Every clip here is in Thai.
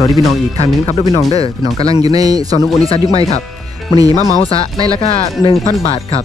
สวัสดีพี่น้องอีกครั้งหนึงครับด้วยพี่น้องเด้อพี่น้องกำลังอยู่ในสวนนุบนิสัยยุคใหม่ครับมันนี้มาเมาสะในราคา1,000 บาทครับ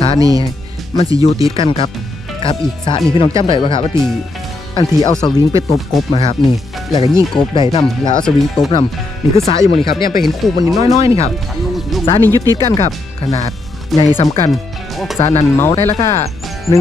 สะนี่มันสิอยู่ติดกันครับกับอีกสะนี่พี่น้องจำได้ป่ะครับว่าตีอันทีเอาสวิงไปตบกบนะครับนี่แล้วก็ยิ่งกบได้นํแล้วเอาสวิงตบนํนี่คือสะอยู่หมดนี่ครับเนี่ยไปเห็นคู่มันนี่น้อยๆนี่ครับสะนี่ยุติดกันครับ ขนาดใหญ่สำคัญสะนันเมาในราคา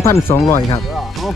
1,200ครับ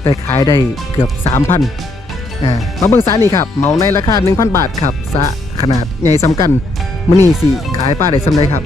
แต่ขายได้เกือบ3,000 อ่ามาเบิ่งสานี่ครับเหมาในราคา 1,000 บาทครับสะขนาดใหญ่สำคัญมื้อนี้สิขายป้าได้สำไรครับ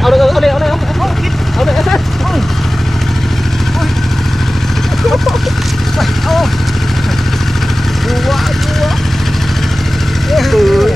เอาเลยเอาเลยเอาเลยเอาเลยเอาเลยเอาเลย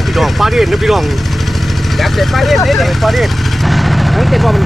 พี่น้องปลาเด่นนะพี่น้อง จับเสร็จป้าเรียนนี่เลยป้าเรียนทั้งเจ็ดว่ามัน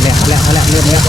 เอาละเอาละเอาละเริ่มแล้ว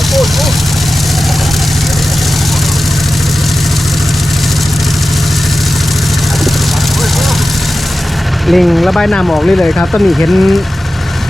เล่งระบายน้ำออกเลยเลยครับตอนนี้เห็น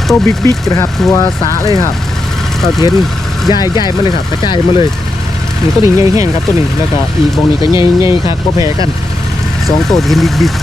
โตบิ๊กบิ๊กนะครับทัวสาเลยครับตอนเห็นย่ายย่ายมาเลยครับ กระจายมาเลยนี่ตัวนี้ใหญ่แห้งครับตัวนี้แล้วก็อีกบองนี้ก็ใหญ่ใหญ่ครับพอแพ้กันสองตัวเห็นบิ๊กบิ๊ก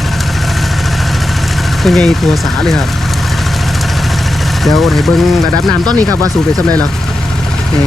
ตัวใหญ่ทัวสาเลยครับเดี๋ยวให้เบิ่งระดับน้ำตอนนี้ครับว่าสูบไปสำเร็จแล้ว นี่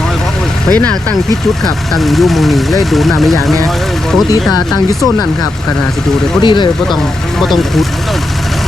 น้อยเพราะโอ้ยพญานาคตั้งพิจุดครับ ตั้งอยู่หมองนี้เลยดูน้ำในอย่างเนี้ยปกติถ้าตั้งอยู่โซนนั้นครับก็น่าสิดูได้พอดีเลยบ่ต้องบ่ต้องขุดต้อง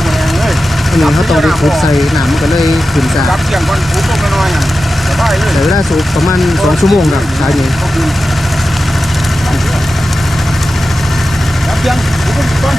แหวงเลยอันนี้เขาต้องไปขุดใส่น้ำมันก็เลยขึ้นซ่าจับเสียงก่อนคุ้มลงน้อยอะสบายเลยแต่เวลาสูบประมาณ2ชั่วโมงครับสายนี้ก็คือจับเสียงคุ้มก่อน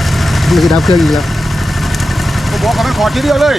มันสิดับเครื่องอีกแล้วก็บอกกับมันขอทีเดียวเลย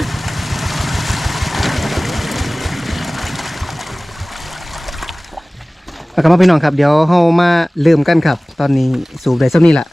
แล้วก็มาพี่น้องครับเดี๋ยวเฮามาเริ่มกันครับ ตอนนี้สูบได้สักนี้ล่ะ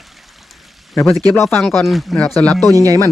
เดี๋ยวเพิ่นสิเก็บรอฟังก่อนนะครับสำหรับตัวใหญ่ๆมัน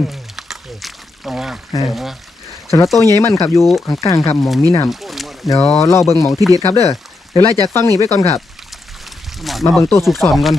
ต้องมาเออสำหรับตัวใหญ่มันครับอยู่ข้างๆครับหมองมีน้ำเดี๋ยวรอเบิ่งหมองที่เด็ดครับเด้อเดี๋ยวไล่จากฟังนี้ไปก่อนครับ มาเบิ่งตัวสุกสอนก่อน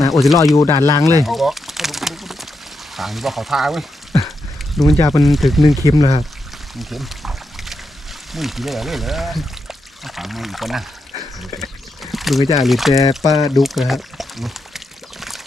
นะโอ้สิรออยู่ด่านล่างเลยเอาบอกต่างนี่ว่าเขาทาเว้ยลุงจาเป็นถึกหนึ่งเข็มแล้วครับมึงเข็มมึงกี่เลยเลยเหรอต่างมึงอีกคนนะ ลุงจาหรือแต่ป้าดุกนะครับ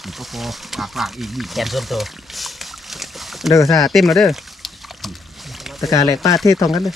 อีกก็พอปากปากอีกนี่แกนส่วนตัวเด้อซาเต็มแล้วเด้อตะการแหลกป้าเทศทองกันเด้อ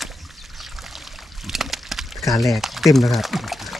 ตะการแหลกเต็มแล้วครับ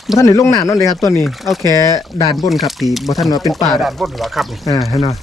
บ่ท่านได้ลงน้ำนั่นเลยครับตัวนี้เอาแค่ด่านบนครับที่บ่ท่านว่าเป็นป่าด้านบนเหรอครับนี่อ่าเห็นเนาะ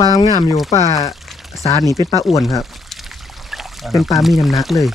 ปลางามอยู่ปลาสานี่เป็นปลาอ้วนครับ เป็นปลามีน้ำหนักเลย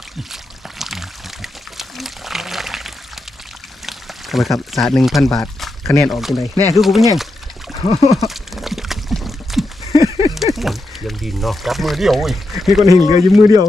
เข้าไปครับสาหนึ่งพันบาท คะแนนออกจังไดแน่คือกูเป็นแห้งยังดินเนาะจับมือเดียวเว้ยมีคนเห็นเหลืออยู่มือเดียว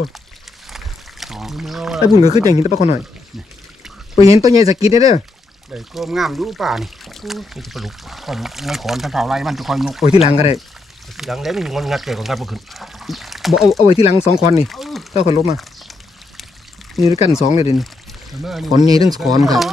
แต่บุญก็ขึ้นอย่างหินตะปะคนหน่อยไปเห็นตัวใหญ่สกิดได้เด้อได้กลมงามดูป่านี่นี่จะปลุกก็ไม่ขอนทันเท่าไรมันจะคอยยกโอ้ยที่หลังก็ได้หลังแล้วมีงอนงัดเกี่ยวกับงัดมาขึ้นบอกเอาเอาไว้ที่หลังสองคอนนี่เจ้าคนลบมานี่ด้วยกันสองเลยเดินขอนใหญ่ทั้งขอนครับ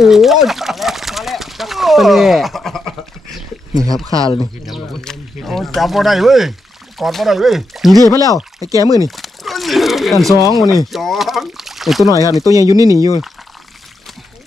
โอ้ยไปเลยนี่ครับฆ่าเลยนี่เอาจับบ่ได้เว้ยกอดบ่ได้เว้ยนี่ดิมาแล้วไอ้แกมือนี่กันสองวันนี้จองไอ้ตัวหน่อยครับไอ้ตัวใหญ่อยู่นี่นี่อยู่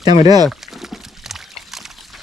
จำไว้เด้อ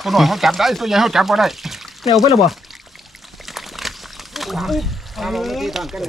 คนหน่อยเขาจับได้ตัวใหญ่เขาจับบ่ได้แกเอาไปแล้วบ่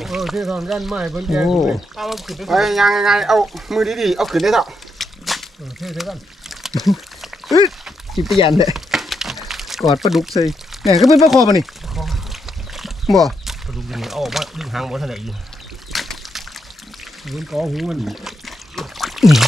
เออที่ทำกันใหม่เพิ่นแกโอ้เอาขึ้นไปไปยังไงเอามือดีๆเอาขึ้นได้เถอะเออเท่ๆกัน จิบตะยันเลยกอดปลาดุกใส่แหม่ก็เป็นปลาคอมานี่บ่ปลาดุกยังไงเอาออกมาดึงหางบนทะเลอยู่มันกอหูมันนี่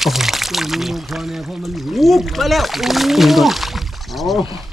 ปลาคอตัวนี้พอเนี่ยเพราะมันหูอู้ไปแล้วอู้นี่ตัวเอา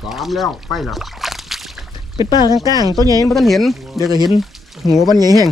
สามแล้วไปแล้วเป็นปลากลางๆตัวใหญ่ไม่ทันเห็น เดี๋ยวก็เห็น หัวมันใหญ่แห้ง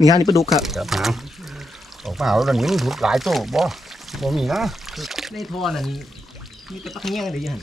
นี่ฮะนี่ปลาดุกครับจับหางออกมาเอาแล้วนี่ดูดหลายโต้บ่บ่มีนะในท่อนั่น มีแต่ปลาเงี้ยงได้ยัง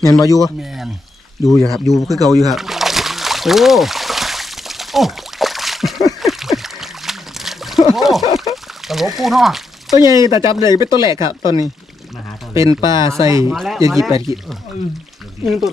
แม่นบ่อยู่วะแมนอยู่อยู่ครับอยู่คือเก่าอยู่ครับ โอ้โอ้ตลกกูเนาะตัวใหญ่แต่จับได้เป็นตัวแหลกครับตอนนี้ มาหาเป็นปลาใส่เจ็ดขีดแปดขีดนี่ตัว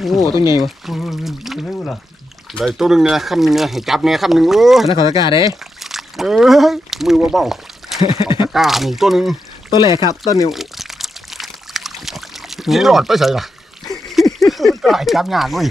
โอ้ตัวใหญ่วะไม่รู้เหรอได้ตัวหนึงเนี่ยคำหนึงเนี่ยให้จับเนี่ยคำหนึงโอ้ยคณะขอตะกร้าเด้ เอ้ยมือเบาๆเอาตะกร้านี่ตัวหนึงตัวแหลกครับตัวนี้ ที่รอดไปใส่ล่ะตายจับงานเว้ย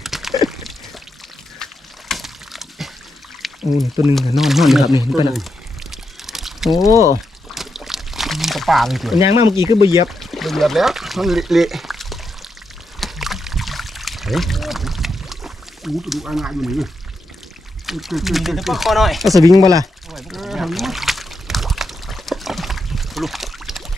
โอ้นี่ตัวหนึงนอนนอนอยู่ครับนี่นี่เป็นอะโอ้กระป่าเลยเถมันยางมากเมื่อกี้คือบ่เหยียบเดือดแล้วมันเละเฮ้ยอู้ตัวดูอางานอยู่นี่มีแต่ปลาคอหน่อยเอาสวิงบ่ล่ะ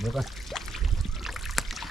เอ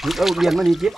าเรียนมานี่จิ๊บ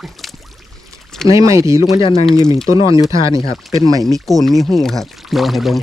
ในใหม่ที่ลุงกัญญานั่งอยู่นี่ตัวนอนอยู่ท่านี่ครับเป็นใหม่มีโกนมีหูครับเบิ่งให้เบิ่ง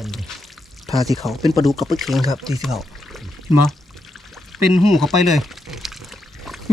ทาสีเขาเป็นปลาดุกกับปลาเข็งครับที่สีเขาเห็นบ่เป็นหูเข้าไปเลย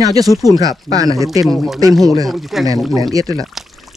ยาวจะสุดพูนครับป้าน่ะจะเต็มเต็มหูเลยครับแหนนแหนนเอียดเลยล่ะ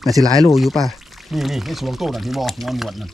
น่าสิหลายโลอยู่ป้านี่นี่ไอ้สวงโต้นั่นที่บอกนอนหนวดนั่น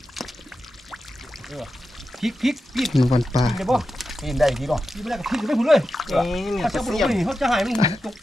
พริกพริกพริกหนึ่งวันปลาได้บ่ปีนได้ทีหรอพริกไม่ได้ก็พริกไม่พูดเลยเอ้ยเนี่ยจะปลุกนี่เขาจะหายมันตก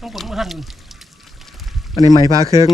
ต้องปลุกมันหันอันนี้ใหม่ปลาเคือง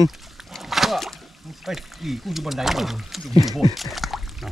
ไปอีกูอยู่บนไดอยู่อยู่โหด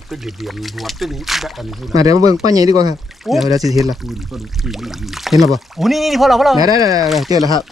ก็เดือดเดือดหนวดตัวนี้แบบอันนี้มาเดี๋ยวมาเบิ่งป้าใหญ่ดีกว่าครับเดี๋ยวเดี๋ยวสิเห็นละปืนตัวนี้ปืนนี่เห็นหรอปะโอ้นี่นี่พอเราพอเราได้ได้ได้ได้เจอแล้วครับ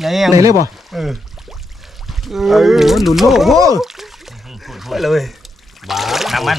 ใหญ่ไหนเลยบ่เออโอ้โหหลุนโลโอ้โหไปเลยบ้าทำมัน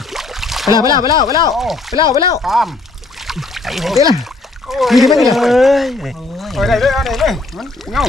ไปแล้วไปแล้วไปแล้วไปแล้วไปแล้วไปแล้วตามไอ้เดี๋ย วละมีที่ไม่มีเลยเอ้ยเอาไหนเลยเอาไหนเลยมันเงา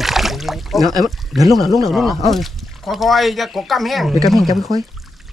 เดี๋ยวไอ้มันเดี๋ยวลงแล้วลงแล้วลงแล้วเอาค่อยๆจะกดกำแห้งไปกันแห้งจับไปค่อย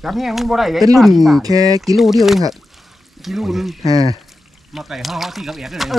จับแห้งมันบ่ได้เป็นรุ่นแค่กิโลเดียวเองครับกิโลนึงอ่ามาไก่ห้องที่กับเอ็ดเลย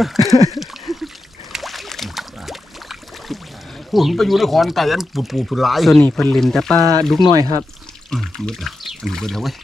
หุ่นไปอยู่ในคอนไก่อันปูดปูดปูดหลายส่วนนี้เพิ่นเล่นแต่ปลาดุกน้อยครับมืดละอันนี้เบิดแล้วเว้ย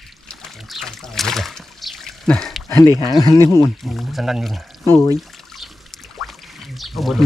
อันนี้หางอันนี้หุ่นสันดันอยู่โอ้ย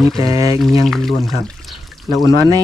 มีแต่เงียงล้วนๆครับ แล้วอันว่าใน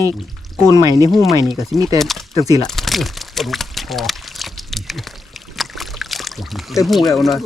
โกนใหม่ในหูใหม่นี่ก็สิมีแต่จังสี่ละเต็มหูแล้วอันว่า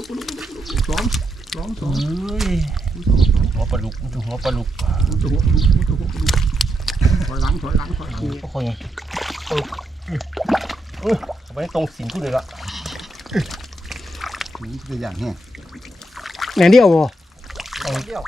หัวปลาลุกหัวปลาลุกถอยหลังถอยหลังถอยหลังโอ้ยเออเออเอาไปตรงสินกูเลยละนี่คืออย่างแห้งแหนเดียวบ่เอาเดียว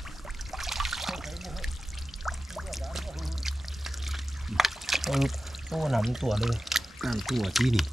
เออตัวหนำตัวเลยกลางตัวที่นี่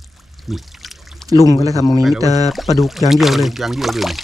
ลุมกันเลยครับตรงนี้มีแต่ปลาดุกอย่างเดียวเลยอย่างเดียวเลย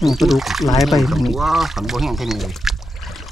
อืมปลาดุกหลายไปตรงนี้ว้าขันบ่แห้งแค่นี้เลย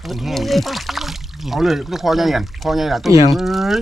มันแห้งเอาเลยตัวคอใหญ่กันคอใหญ่ละตัวเอ้ย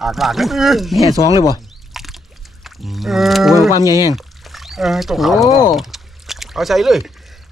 อากลากเอ้ยแห่สองเลยบ่เอโอ้ยอความใหญ่แห้งเออตัวโอ้ขาวเอาใส่เลย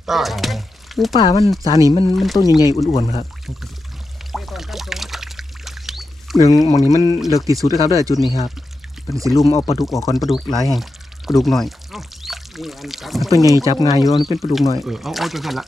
ตายอูป่ามันสานี่มันมันต้นใหญ่ๆอ้วนๆครับเรื่อง หมองนี้มันเลิกที่สุดนะครับเด้อจุดนี้ครับ เป็นสิลุมเอาปลาดุกออกก่อนปลาดุกหลายแห่งปลาดุกหน่อยมันเป็นไงจับง่ายอยู่อันนี้เป็นปลาดุกหน่อยเออเอาเอาจังซั่นละ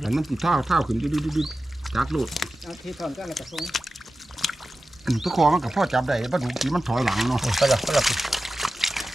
แต่มันติดเท้าเท้าขึ้นดื้อๆๆจักโลดที่ถอนกันแล้วก็ส่งอืมตัวคอมันกับพ่อจับได้ปลาดุกที่มันถอยหลังเนาะไปละไปละ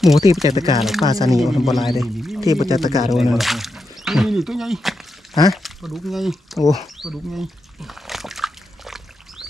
หมูเทพจักตะกร้าแล้วปลาสานีเอาทำบหลายเลยเทพจักตะกร้าโดนนั่นนี่นี่ตัวใหญ่ฮะปลาดุกใหญ่โอ้ปลาดุกใหญ่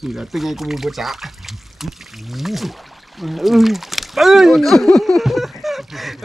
นี่แหละตัวใหญ่กูมูเบิดจ้า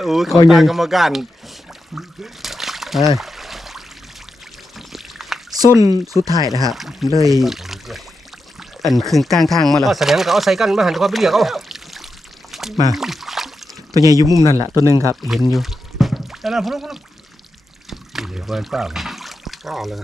โอ้ยเขาตากรรมการเอ้ยส้นสุดท้ายนะครับเลย อันครึ่งกลางทางมาแล้วก็แสดงก็เอาใส่กันมาหันตัวไปเรียกเอามา ตัวใหญ่อยู่มุมนั่นแหละตัวหนึ่งครับ เห็นอยู่แต่ละพวกนั้นเดี๋ยวเบิดป้าก็เอาเลย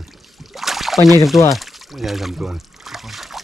ปลาใหญ่สองตัวใหญ่สามตัว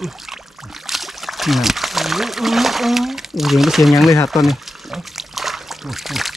นั่นโอ้เสียงก็เสียงยังเลยครับตอนนี้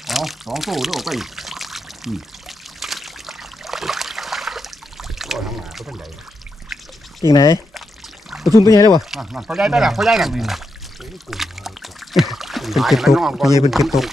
เอาสองตัวด้วยออกไปอีกอือ้ยทั้งหนาก็ต้องใหญ่อีกไหนกระทุ่มตัวใหญ่เลยบ่นั่นนั่นพอใหญ่ได้ละพอใหญ่น่ะเป็นเก็บตกเย่เป็นเก็บตก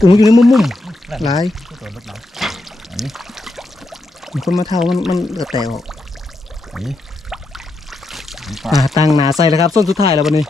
กุ้งอยู่ในมุมมุมหลายมีคนมาเท่ามันมันแตกออก อ่าตั้งหนาใส่แล้วครับส้นสุดท้ายแล้ววันนี้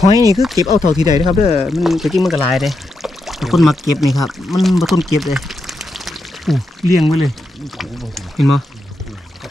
หอยนี่คือเก็บเอาเท่าที่ใดนะครับเด้อมันจริงๆมันก็หลายเลยคนมาเก็บนี่ครับ มันมาต้นเก็บเลยอู้เลี้ยงไว้เลยเห็นมั้ย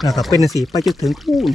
นะครับเป็นจังสีไปจนถึงพูน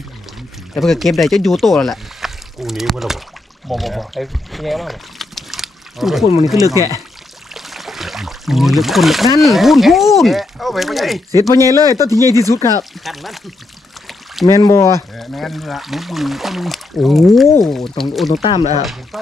แต่เพื่อเก็บได้จะอยู่โตแล้วแหละกูนี้มันระบบบอกบอกบอกไอ้แง่มากเลยทุกคนมันนี่ก็เลือกแกะมันเลือกคนเลยนั่นพูนพูนเอาไปพอใหญ่เสร็จพอใหญ่เลยต้นที่ใหญ่ที่สุดครับกันมัน แมนบอแม่นละนุ๊กมือก็นึงโอ้ต้องโอนต้องตามแล้วครับปล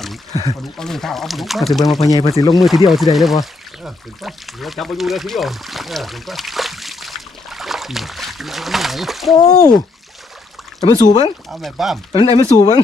าดุกเอาเลยเท้าเอาปลาดุกก็สิเบิ่งว่าพอใหญ่เพิ่นสิลงมือทีเดียวสิได้เลยบ่เดี๋ยวจับไปอยู่เลยทีเดียวโอ้แต่มันสูบเบิ่งเอาแม่ป้ามแต่มันไอ้มันสูบเบิ่ง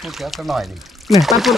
พูดเสียสักหน่อยนี่นี่ปาดปุ่น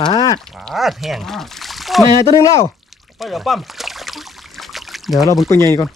ปาดปาดแห้งแม่ตัวหนึงแล้วไปเดี๋ยวปั๊มเดี๋ยวเราเบิ่งตัวใหญ่ก่อน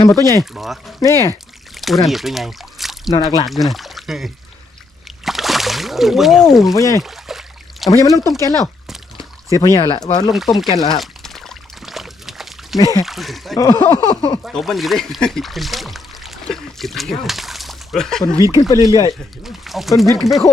นั่นบ่ตัวใหญ่บอกนี่โอ้นั่นเหยียบไปไงนอนอักหลากอยู่น่ะโอ้พ่อใหญ่เอาพ่อใหญ่มันลงต้มแกนแล้ว เสียพ่อใหญ่ละว่าลงต้มแกนแล้วครับนี่โอ้โหตบมันอยู่ดิคนวิดขึ้นไปเรื่อยๆคนวิดขึ้นไปโค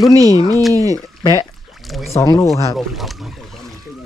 รุ่นนี้มีแปะสองโลครับ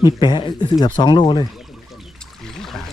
มีแปะเกือบสองโลเลย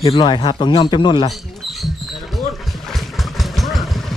เรียบร้อยครับต้องยอมจำนวนละ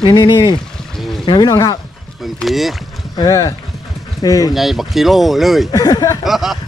นี่นี่นี่นี่เดี๋ยวพี่น้องครับมึงผีเออนี่ตัวใหญ่บักกิโลเลย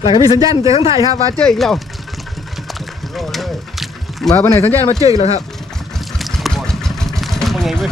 หลังจากมีสัญญาณเจอทั้งไทยครับมาเจออีกแล้วมาวันไหนสัญญาณมาเจออีกแล้วครับบ่ไงเว้ย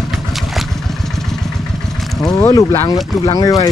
โอ้ลูบหลังลูบหลังเลยไว้ย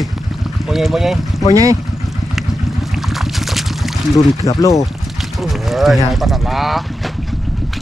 บ่ไงบ่ไงว่าไงรุ่นเกือบโลเฮ้ยปลาหนันลา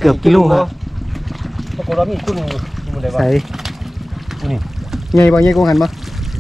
เกือบกิโลครับปรากฏว่ามีคุณอยู่ที่มันได้ว่าใส่นี่ไงบ่ไงกงหันบ่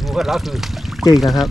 ดูกันแล้วคือเจออีกแล้วครับ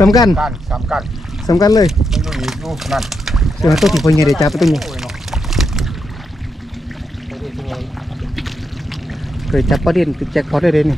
สำคัญสามกันสำคัญเลยเดี๋ยวตัวที่พอไงเดี๋ยวจับไปตัวนี้เคยจับประเด็นจ็คพอได้เลยนี่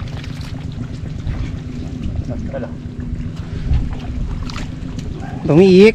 ตรงนี้อีก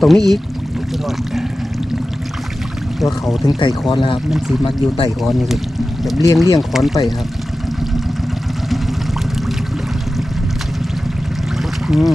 ตรงนี้อีกขึ้นหน่อยว่าเขาถึงไก่คอนแล้วครับ มันสีมักอยู่ไต่คอนนี่สิแบบเลี้ยงเลี้ยงคอนไปครับ อืม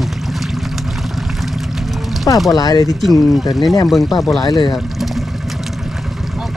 ป้าบ่หลายเลยที่จริงแต่ในแนมเบิงป้าบ่หลายเลยครับ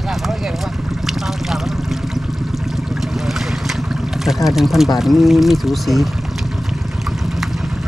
ราเขาแก่ว่าเอาตะกร้ามันราคาหนึ่งพันบาทมีมีสูสี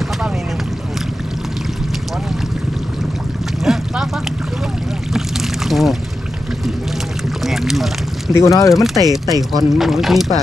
ป้าป้านี่นี่วันเนี่ยป้าป้า โอ้ แง่อยู่ดีกว่าน้อยเออมันเตะเตะคอนมันมีป่ะ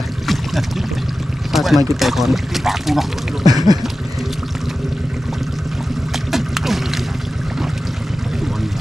ป้าสมัยจุดเตะคอนที่ปากกูเนาะ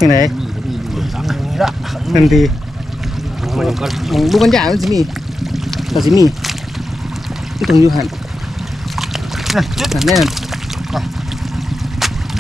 ยังไงมีอยู่สามนี่ละนั่นดีมันก็มองดูกันอย่างมันสิมีมันสิมีที่ตรงอยูหันนั่นแน่น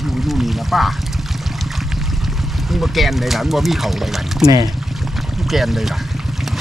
อยู่อยู่นี่นะป้า มึงมาแกนได้หรอมึงบ่มีเข่าได้หรอแน่มึงแกนได้หรอ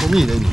บ่มีเลยนี่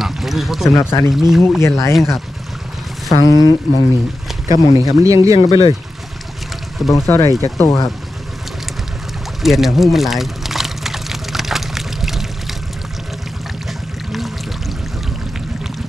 น่ะบ่มีเพราะต้สำหรับสานีมีหูเอียนหลายแห่งครับ ฟังมองนี้กับมองนี้ครับมันเลี้ยงเลี้ยงกันไปเลยกระบองเสาไรจากโตครับ เอียนเนี่ยหูมันหลาย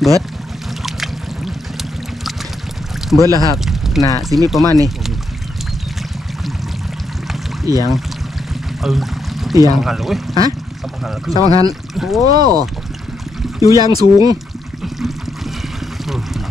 เบิร์ดเบิร์ดแล้วครับหนาสิมีประมาณนี้เอียง เออเอียงสำคัญเลยฮะสำคัญแล้วคือสำคัญโอ้อยู่อยางสูง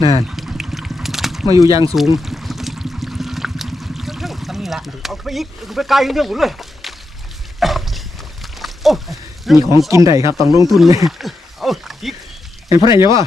นั่นมาอยู่อยางสูงทำนี่ละเอาไปอีกไปไกลเรื่องหมดเลยมีของกินได้ครับต้องลงทุนเลยเอาอีกเห็นเพราะไหนเยอะวะ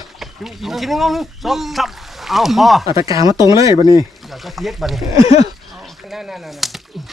อีกทีนึงเอาหนึ่งสองสามเอาพอเอาตะกร้ามาตรงเลยบัดนี้อยากจะเย็ดบัดนี้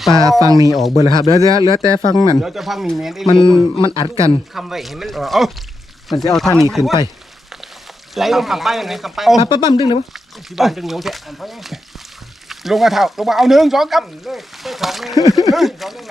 ปลาฟังนี่ออกเบิดแล้วครับเหลือแต่เหลือแต่ฟังนั่นเดี๋ยวจะพังนี่แมนมันมันอัดกัน คำไว้เห็นมันเอ้ามันจะเอาท่างนี้ขึ้นไปไหลลงคำไปไหนคำไปปลาปั๊บปั๊มดึงเลยวะที่บ้านจังเหนียวแท้ ลงมาเท่าลงมาเอาหนึ่งสองกับ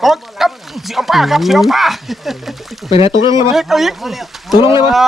กดกับเสียวป้าครับเสียวป้าไปไหนตกลงเลยวะเอ้ยเอาอีกตกลงเลยวะอ่า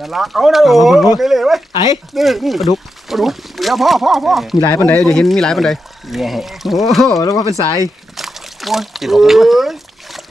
นั่นละเอานะโอ้ยเลยเลยเว้ยไอ้นี่นี่ปลาดุกมาดูเดี๋ยวพ่อพ่อพ่อมีหลายปันไดเดี๋ยวเห็นมีหลายปันไดโอ้โหแล้วว่าเป็นสายติดลงเลย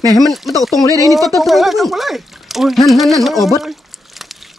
เนี่ยให้มันมันตกตรงเลยดินี่ตกตกตตกเลยตตกกเลยนั่นนั่นนั่นมันออกเบิด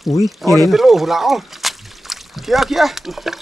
อุ้ยโอ้เห็ยนเป็นลูกเราเคลียร์เคลียร์เออ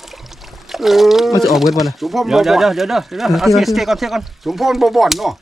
มันจะออกเบิดบ่ล่ะสมพรเดี๋บ่ยวบ่เดี๋ยวเดี๋ยวเดี๋ยวเดี๋ยวเอาเทสเทก่อนเทก่อนสมพรบ่บ่อนเนาะ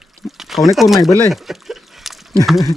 เขาในก้นใหม่เบิดเลย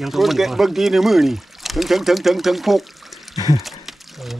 ยังตัวเบิ่งบนเดเบิ่งทีในมือนี่ถึงถึงถึงถึงถึงพก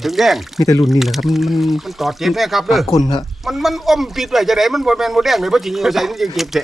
ถึงแดงมีแต่รุ่นนี่แหละครับมันมันมันตอดเจ็บแน่ครับเด้อคนครับมันมันอมปิดไว้จะได้มันบ่แม่นบ่แดงเลยบ่จริงเอาใส่มันยังเจ็บแท้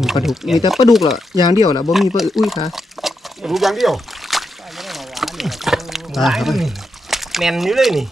มีปลาดุกมีแต่ปลาดุกเหรออย่างเดียวเหรอบ่มีปลาอุ้ยค่ะรู้อย่างเดียว หลายมันนี่แน่นอยู่เลยนี่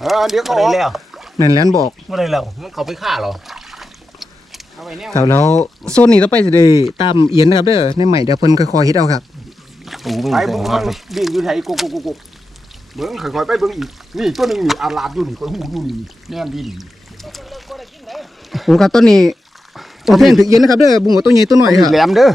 เออเดี๋ยวก็ก็อได้อกแล้วนั่นแหละบอกไม่ได้แล้วมันเขาไปฆ่าเหรอครับแล้วโซนนี้เราไปสิได้ตามเอียนนะครับเด้อในใหม่เดี๋ยวเพิ่นค่อยๆเฮ็ดเอาครับ โอ้โหไปเบิ่งมันดิ้นอยู่ไทยกุกกุกกุกกุกเบิ่งค่อยๆไปเบิ่งอีกนี่ตัวหนึงนี่อาลาดอยู่นี่ค่อยหูอยู่นี่แน่นดีนี่โอ้ครับต้นนี้โอ้แพงถึกเอียนนะครับเด้อบุ้งว่าตัวใหญ่ตัวน้อยครับแหลมเด้อ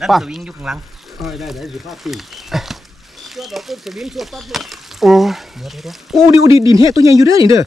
นั่นป่ะสวิงอยู่ข้างหลัง โอ้โอ้ดิโอ้ดิดินแห้ตัวใหญ่อยู่เด้อนี่เด้อ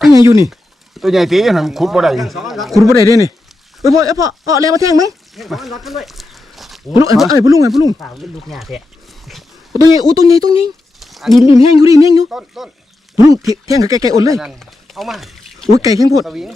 ตัวใหญ่อยู่นี่ตัวใหญ่ตีนั่นขุดบ่ได้คุณบ่ได้เด้นี่เอ้ยพ่อเอ้ยพ่อเอาแรงมาแทงมั้งพ่อลุงเอ้ยพ่อเอ้ยพ่อลุงเอ้ยพ่อลุงฝากเป็นลูกหญ้าแท้ตัวใหญ่โอ้ตัวใหญ่ตัวใหญ่ดินดินแห้งอยู่ดินแห้งอยู่ต้นต้นพ่อลุงแทงกับไก่ไก่อ่อนเลยเอามาโอ้ยไก่แข็งโพดสวิง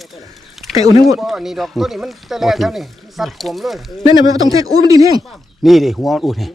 ไก่อ่อนแห้งโพดบ่นี่ดอกตัวนี้มันแต่แรกแล้วนี่สัตว์ขวมเลยนั่นน่ะไม่ต้องแทงโอ้ยมันดินแห้งนี่ดิหัวอุดนี่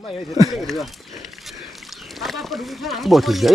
บ่ถึงเด้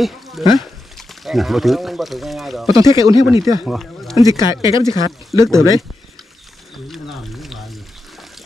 นี่บ่ถึงบ่ถึงง่ายๆดอกบ่ต้องแทงไก่อ่อนแห้งบ่นี่เด้อมันสิขาดไก่ก็มันสิขาดเลิกเติบเลย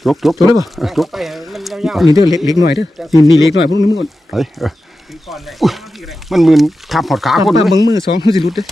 จกจกตัวเลยบ่จกไปมันยาวนี่เด้อเล็กเล็กหน่อยเด้อนี่นี่เล็กหน่อยพวกนี้มึงก่อนเฮ้ยเอออุ๊ยมันมึนทับหอดขาปคนลาเลยเบิ่งมือสองมันสิหลุดเด้อ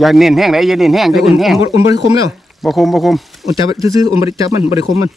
อย่าเน้นแห้งได้อย่าเน้นแห้งอย่าอุ่นเน้นแห้งอุ่นบ่ได้คมแล้วบ่คมบ่คมอุ่นจับซื่อๆอุ่นบ่ได้จับมันบ่ได้คมมัน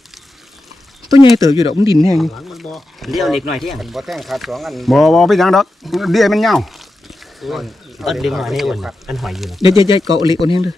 ตัวใหญ่เติบอยู่ดอกมันดินแห้งอยู่เลี้ยวเล็กหน่อยเที่ยงบ่แต่งขาดสองอันบ่บ่ไปจังดอกเดี้ยมันยาวอันเล็กหน่อยนี่อ้วนอันหอยอยู่เดี๋ยวๆๆเกาะเล็กอ่อนแห้งเด้อ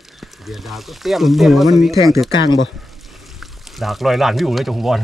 เตรียมอุ่นเตรียมโหมันแทงถือกลางบ่ดากลอยล้านวิวเลยจงบอล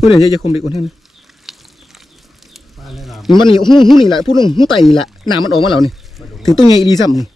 อุ้ยเดี๋ยวจะคมเล็กอ่อนแห้งเด้อมันนี่หู้หู้นี่แหละผู้ลงหู้ไตนี่แหละหน้ามันออกมาแล้วนี่ถือตัวใหญ่ดีซ้ำนี่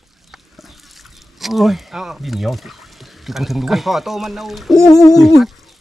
ดินเหนียว กันถึงดูพ่อโตมันเอาโอ้โห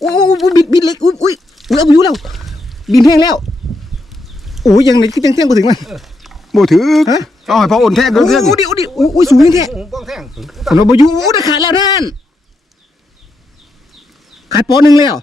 โอ้โหบิดบิดเล็กอุ้ยอุ้ยอุ้ยเอาไปอยู่แล้วดินแห้งแล้วโอ้ยยังไหนคือยังแท่งกูถึงมันบ่ถือฮะเอาให้พ่ออ่อนแท้โอ้เด้อเด้อโหเดี๋ยวเดี๋ยวโอ้ยสูงแท้หูป้องแท่งเราบอยู่โอ้ได้ขาดแล้วท่านขาดปอหนึ่งแล้ว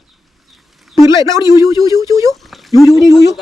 ปืนเลยเอาดิอยู่อยู่อยู่อยู่อยู่อยู่อยู่อยู่นี่อยู่อยู่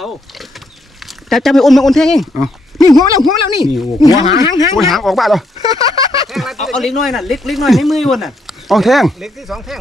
จับจับไปอมมาอมแทงเองนี่หัวมาแล้วหัวมาแล้วนี่นี่หัวหางหางหางหัวหางออกบ้านแล้วเอาเอาเล็กน้อยน่ะเล็กเล็กน้อยในมือวนน่ะ เอาแท่งเล็กที่สองแท่ง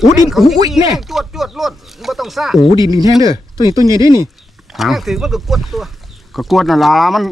โอ้ดินโอ้ยแน่จวดจวดรวดบ่ต้องซ่าโอ้ดินดินแห้งเด้อตัวนี้ตัวใหญ่เด้นี่หางแท่งถือมันก็กวดตัว ก็กวดนั่นล่ะมัน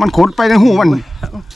มันขดไปในหูมัน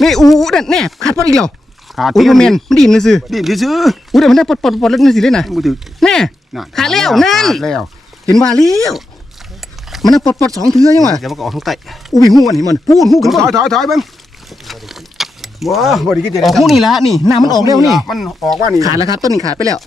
นี่โอ้นั่นแน่ขาดปอดอีกแล้วขาดโอ้ยบ่แมนมันดินเลยสิดินซื่อโอ้เดี๋ยวมันได้ปอดปอดปอดเล็กนิดสิเลยนะๆบ่ถือแน่นั่นขาดแล้วนั่นขาดแล้วเห็นว่าเลี้ยวมันน่ะปอดปอดสองเทือยังวะเดี๋ยวมันก็ออกทั้งไตอุ้ยหูอันนี้มันพูดหูขึ้นถก่ออนยถอยถอยเบิ่ง บ่บ่ได้คิดจะอได้อกหูนี่ละนี่หน้ามันออกแล้วนี่ มันออกว่านี่ขาดแล้วครับ ต้นนี้ขาดไปแล้ว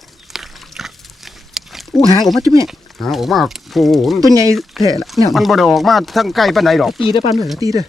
อู้หางออกมาจุ๊บแม่หางออกมาโอ้โหตัวใหญ่แท้ละเนี่ยมันบ่ได้ออกมาทั้งใกล้ปานใดดอกตีได้ปานเลยตีได้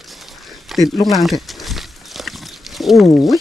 ติดลงรางเถอะโอ้ย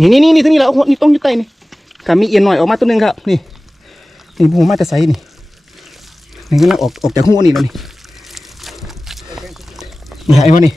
นี่นี่นี่นี่ตัวนี้แหละโอ้โหนี่ต้องอยู่ใต้นี่กามีเอียนหน่อยออกมาตัวหนึงครับ นี่ นี่หูมาแต่ไซนี่นี่กำลังออกออกจากหูนี่แล้วนี่นี่ไอ้วะนี่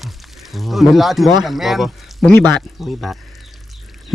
เวลาถึงกันแม่นบ่มีบาทมีบาท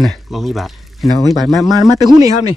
น่ะมองมีบาทเห็นไหมบ่มีบาทมามามาแต่หูนี่ครับนี่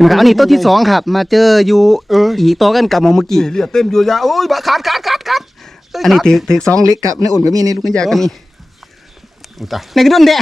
นะครับอันนี้ต้นที่สองครับ มาเจออยู่เอออีกต่อกันกับหมองเมื่อกี้นี่เลือดเต็มอยู่ยาโอ้ยบะขาดขาดขาดขาดเยอันนี้ขาดถือถือสองเล็กกับในอุ่นก็มีในลูกกันยาก็มีอุ้ยตายในกระดุนแดะ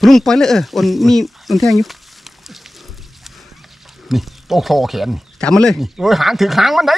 พลุงปล่อยเลยเอออ่อนมีอ่อนแทงอยู่นี่โตคอแขนนี่จับมันเลยโอ้ยหางถือหางมันได้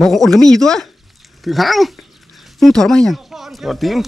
บอกว่าอ่อนก็มีอยู่ตัวถือหาง ลุงถอดมาให้ยังตัวตีน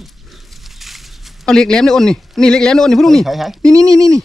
เอาเหล็กแหลมในอ่อนนี่นี่เหล็กแหลมในอ่อนนี่พลุงนี่ใช่ใช่นี่นี่นี่นี่นี่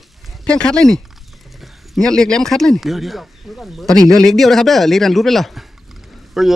แทงคัดเลยนี่เนี่ยเหล็กแหลมคัดเลยนี่เดี๋ยวเดี๋ยวตอนนี้เหลือเหล็กเดียวนะครับเด้อเหล็กนั้นรุดไปแล้ว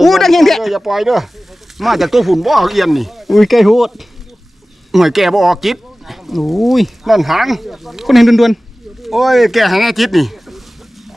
โอ้ดังแห้งเถอะอย่าปล่อยเด้อมาจากตัวฝุ่นบ่เอาเอียนนี่อุ้ยไก่โหดหน่วยแก่บ่ออกจิตโอ้ยนั่นหางคนเห็นด่วนโอ้ยแก่หางไอ้จิตนี่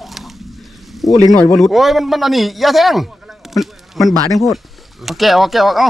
ๆโอ้เหล็กหน่อยบ่รุดโอ้ยมันมันอันนี้อย่าแทงมันมันบาดจังโพดเอาแก่ออกแก่ออกเอ้า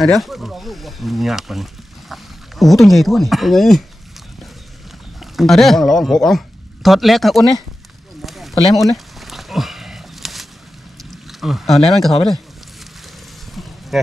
อะเดี๋ยวยากมันโอ้ตัวใหญ่ทั่วนี่เป็นไงเอาเด้อระวังผมเอาถอดแหลกกับอ่อนเนี่ยถอดแหลมอ่อนเนี่ยเอาแหลมมันก็ถอดไปเลย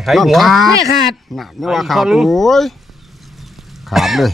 หายหัวขาดแม่ขาดน่ะนี่ว่าอีกขาท่อดนหนึ่งโอ้ยขาดเลย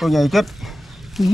ตัวใหญ่เจ็ด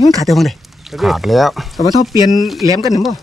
มันขาดเต็มเลยขาดแล้วแต่ว่าถ้าเปลี่ยนแหลมกันหนึ่งบ่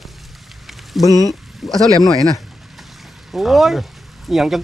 เบึงเอาเท่าแหลมหน่อยนะโอ้ยอหย่างจัง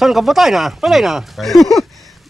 ท่านกับบ่ใต้น่ะบ่ได้น่ะ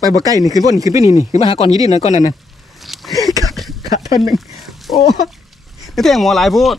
ไปบ่ใกล้นี่ขึ้นบนขึ้นไปนี่นี่ขึ้นมาหาก่อนยีดินนะก่อนนั้นน่ะขาดขาดท่านหนึ่งโอ้นี่แทงหมอหลายโพด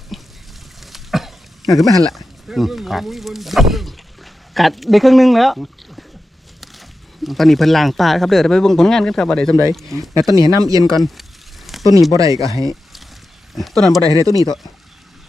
น่ะขึ้นไม่หันละอืมขาดขาดได้ครึ่งหนึงแล้วตอนนี้เพิ่นล้างปลาครับเด้อเดี๋ยวไปเบิ่งผลงานกันครับว่าได้สำใดแต่ตอนนี้ให้น้ำเอียนก่อนตัวนี้บ่ได้ก็ให้ตัวนั้นบ่ได้ให้ได้ตัวนี้ตัว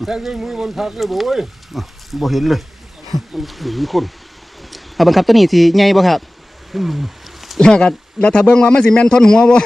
แค่นี้มือมันพักเลยโว้ยบ่เห็นเลยมันหนีคน เอาบังคับตัวนี้สิใหญ่บ่ครับแล้วก็แล้วถ้าเบิ่งว่ามันสิแม่นท่อนหัวบ่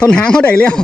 ท่อนหางเขาได้แล้ว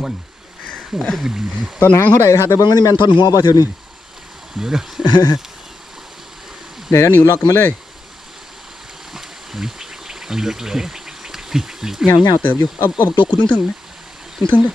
ท่อนหางเขาได้ครับแต่เบิ่งมันสิแม่นท่อนหัวบ่เท่านี้เดี๋ยวเด้อเดี๋ยวเอานิ้วล็อกกันมาเลยเงาเงาเติบอยู่เอาเอาบักตัวคุณทึ่งๆนะทึ่งๆเลย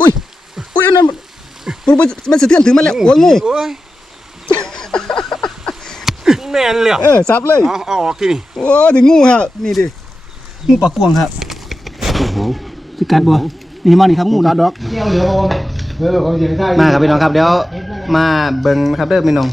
อุ้ยอุ้ยอันนั้นมันมันมันสะเทือนถึงมันแล้วโอ้ยงูโอ้ย แม่นแล้วเออซับเลยเอาเอาออกที่นี่โอ้ถึงงูครับนี่ดิงูปากกวางครับโอ้โหสิกัดบ่นี่มานี่ครับงูนะดอกเออของเสียงไทยมาครับพี่น้องครับเดี๋ยวมาเบิ่งนะครับเด้อพี่น้อง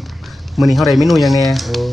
มื้อนี้เฮาได้เมนูหยังแน่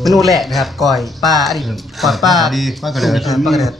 เมนูแรกนะครับก้อยปลาอันนี้ก้อยปลาดีป้ากระเดิดปลากระเดิด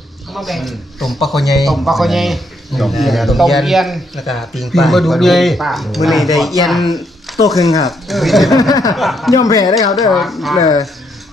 ต้มปลาคอใหญ่ต้มปลาคอใหญ่ต้มเอียนต้มเอียนแล้วก็ปิ้งปปีลามาดูใหญ่ป้ามื้อนี้ได้เอียน โตครึ่งครับยอมแพ้ได้ครับเด้อเด้อ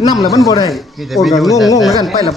น้ำแล้วมันบ่ได้โอ้ยงงงๆแล้วกันไปแล้ว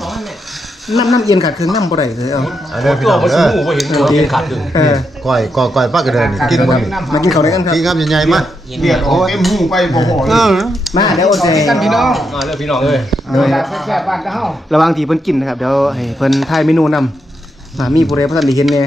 น้ำน้ำเอียนขาดครึ่งน้ำบ่ได้เลยเอาเอาเด้อพี่น้องเด้อบ่เห็นตัวเองขาดอยู่เออก้อยก้อยก้อยป้ากระเดิดนี่กินมันมากินข้าวด้วยกันครับกินครับใหญ่ๆมาเลียดออกเต็มหูไปบ่พอเออมาเดี๋ยวโอนเซกันพี่น้องมาแล้วพี่น้องเอ้ยโดยแซ่บบ้านเฮาระหว่างที่เพิ่นกินนะครับเดี๋ยวให้เพิ่นทายเมนูนำมามีผู้ใดบ่ทันได้เห็นแน่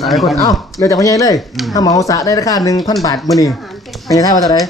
หลายคนเอ้าเลยจากพ่อใหญ่เลยถ้าเหมาสระได้ราคา1,000บาทมื้อนี้เป็นทายว่าเท่าไหร่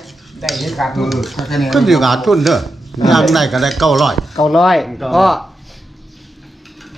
ได้เฮ็ดขาดมือคะแนนขึ้นอยู่กับทุนเด้อย่างได้ก็ได้เก้าร้อย900ก็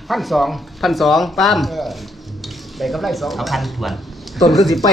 พันสอง1,200ปั๊มได้กำไรสองต้นคือสิไป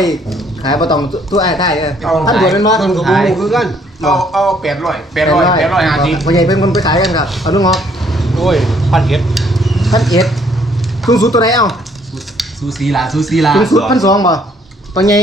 ขายบ่ต้องตัวอ้ายทายเออท่านด่วนเป็นบ่ต้นกระบูคือกันเอาเอาแปดร้อยแปดร้อยแปดร้อยห้าสิบพ่อใหญ่เป็นคนไปขายกันครับเอาลุงงอกโอ้ยพันเอ็ด1,001สูงสุดตัวไหนเอ้า ซูซีลาซูซีลาสูงสุด1,200บ่พ่อใหญ่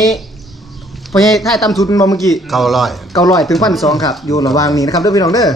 พ่อใหญ่ทายต่ำสุดบ่เมื่อกี้เก้าร้อยเก้าร้อยถึงพันสองครับ อยู่ระหว่างนี้นะครับเด้อพี่น้องเด้อ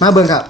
มาเบิ่งครับ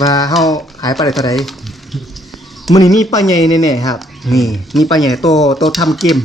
ว่าเฮาขายปลาได้เท่าใดมื้อนี้มีปลาใหญ่แน่ๆครับ นี่ มีปลาใหญ่โตโตทำเกม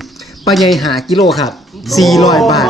ปลาใหญ่หากิโลครับ400บาท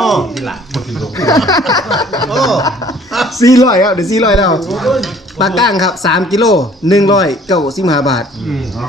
โอ้400ครับเดี๋ยว400แล้วปลาก้างครับ3กิโล195บาท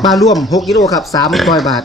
ปลารวม6กิโลครับ300บาท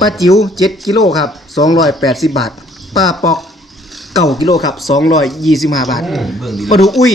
ปลาจิ๋ว7กิโลครับ280 บาทปลาปอกเก้ากิโลครับ225 บาทปลาดุกอุ้ย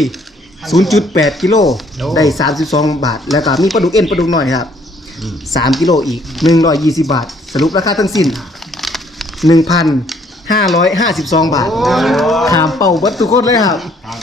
0.8 กิโลได้ 32 บาท แล้วก็มีปลาดุกเอ็นปลาดุกหน่อยครับ3กิโลอีก 120 บาท สรุปราคาทั้งสิ้น 1,552 บาทขามเป่าเบัดทุกคนเลยครับ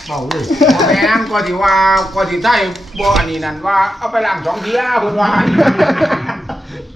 เป่าเลยแม่งก็ที่ว่าก็ที่ไทยบ่อันนี้นั่นว่าเอาไปล้างสองเที่ยเพิ่นว่า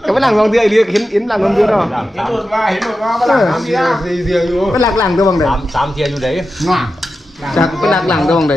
กับไปหลังลองเดือยเรียกเห็นเห็นหลังลองเดือยเนาะเห็นหมดว่าเห็นหมดว่าไปล้างสองเที่ยสี่เดียวอยู่ไปหลักหลังตัวบางใดสามสามเทียอยู่ไหนง่วงจากไปหลักหลังตัวบางใด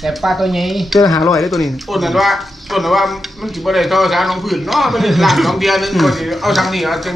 แต่ปลาตัวใหญ่เจอหาลอยได้ตัวนี้ต้นนั้นว่าต้นนั้นว่ามันสิบ่ได้เท่าสารของผืนเนาะมันล้างสองเที่ยนึงก็สิเอาทางนี้เอาจัง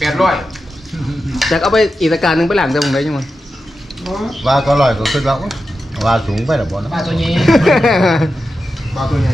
800จากเอาไปอีกตะการหนึงไปหลังตัวบางใดยังไงว่าเก้าร้อยก็ขึ้นว่าอุ๊ยว่าสูงไปแล้วบ่เนาะปลาตัวใหญ่ปลาตัวใหญ่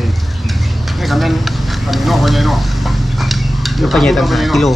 นี่คำนั้นคำนี้เนาะคนใหญ่เนาะ แล้วก็ใหญ่ต่างหากกิโล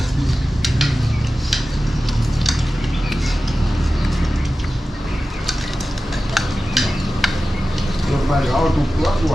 ลงไปเอาถูกตัวตัว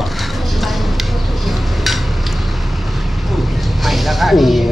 ไม่ราคาโอ้ดีโห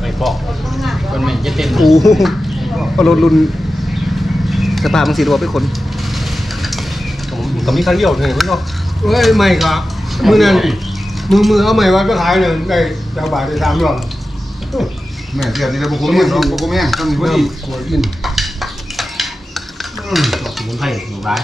ไม่ปอกคนเหม็นจะเต็มโอ้โหพอรถรุ่นสปามันสีรัวไปคนผมก็มีคันเดียวเลยพี่น้องเฮ้ยใหม่ครับมือนั้น มือมือเอาใหม่วัดไปขายเนี่ยได้เจ้าบาทได้สามร้อยแม่เสียนี่เลยบุกโกแม่เนาะบุกโกแม่ทำนี่พอดีขวดกินสมุนไพรหนึ่งร้าย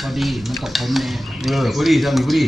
พอดีมันกับผมเนี่ยเออพอดีทำนี่พอดี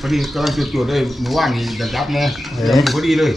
พอดีกำลังจุดตรวจได้เมื่อวานนี้จะจับแน่ทำนี่พอดีเลย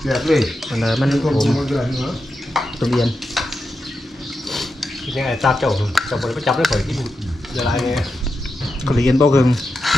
เสียบเลยอันนั้นมันก็ผผมมเดือนเนาะตัวเรียนที่นี่ไอ้ตาเจ้าจับไปจับได้ข่อยที่เยอะไรเนี่ย ก็เรียนโตเกิน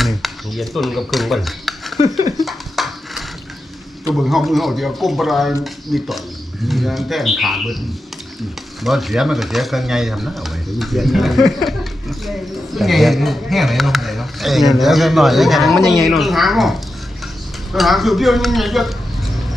นี่เย็นต้นกับครึ่งบันตัวเบิ่งห้องมือห้องเดียวก้มปลายมีต่อยมีงานแท่งขาดเบิดบอลเสียมันก็เสียเครื่องไงทำหน้าเอาไว้เสียงไงแห้งไหนเนาะไหนเนาะเอ้ยเดี๋ยวแค่หน่อยแล้วหางมันยังไงเนาะหางเนาะหางคือเดียวยังไงก็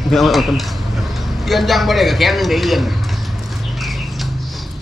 เดี๋ยวเอาเอากันเอียนยังบ่ได้กับแขนนึงได้เอียน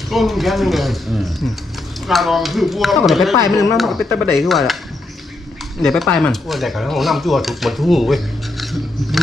ต้นแขนนึงเลยอืม การลองคือพวกเท่ากับเดี๋ยวไปป้ายมันนึงเนาะมันก็เป็นตะบันไดคือว่าล่ะเดี๋ยวไปป้ายมันว่าแต่กันของน้ำจั่วถูกหมดทุกหูเว้ย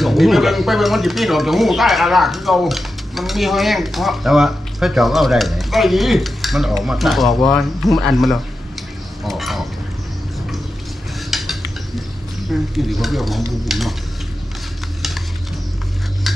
หลงนี่หูไปเลเป็ยนไปเป็นคนจิปีนออกจากหูใต้อาลากที่เรามันมีห้อยแห้งเพราะแต่ว่าพระจอกเอาได้ไหนได้ดีมันออกมามันตายออกว่ามันอันมันแล้วออกออกกินดีกว่าเรื่องของบุบุเนาะ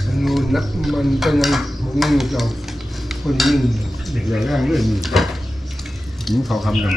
มันนูนนักมันเป็นไงผมนี่เจ้าคนยิ่งเด็กใหญ่แรงเลยนี่ นี่เขาทำกัน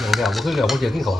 อย่างเดียวมันคือเหลือพวกเจอขึ้นของ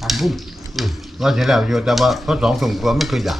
ทำบุ้มเราเสียแล้วอยู่แต่ว่าพระสองถุงกว่าไม่เคยด่า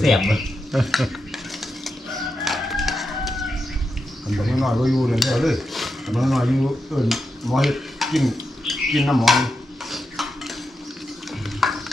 เสียบเลยทำแบบน้อยๆก็อยู่เลยเลยทำแบบน้อยๆอยู่เออหมอเฮ็ดกินกินน้ำหมอ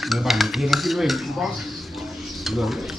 เนื้อบ้านที่นั่นกินไว้บ้า เรื่องเลย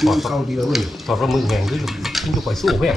กินข้าวเดียวเว้ยตอบว่ามึงแหงขึ้นขึ้นอยู่ข่อยสู้แม่ง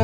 เ